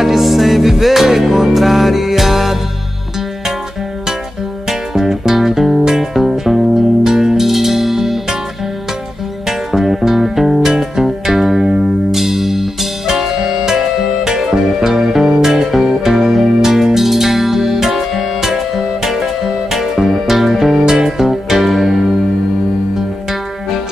vontade sem viver contrariado.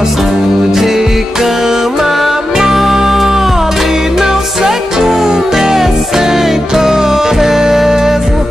gosto de cama mole, não sei comer é sem torresmo.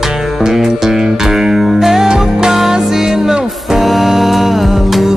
Eu quase não falo,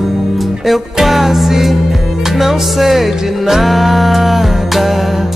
eu quase não sei de nada.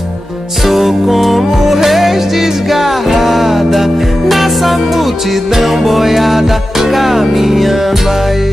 Sou como reis desgarrada nessa multidão boiada caminhando aí.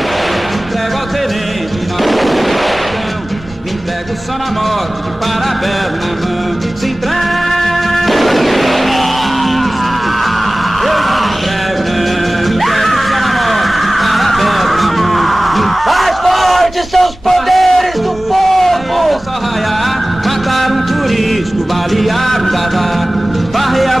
arriar o cavaco, barrear,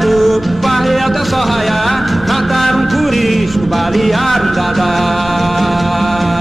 pouco, barrear até só raiar, Mataram um curisco, balearam, um dadá.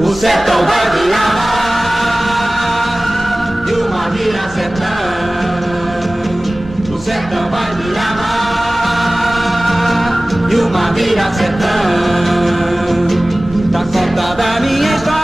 O sertão vai virar e uma vira sertão. O sertão vai virar e uma vira sertão. Tá contada a minha história.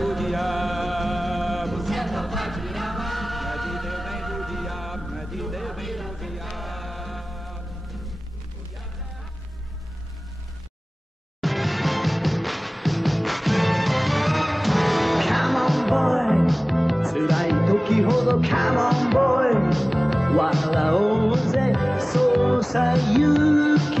Come on boy 笑おうぜそうさ勇気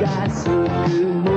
がすぐも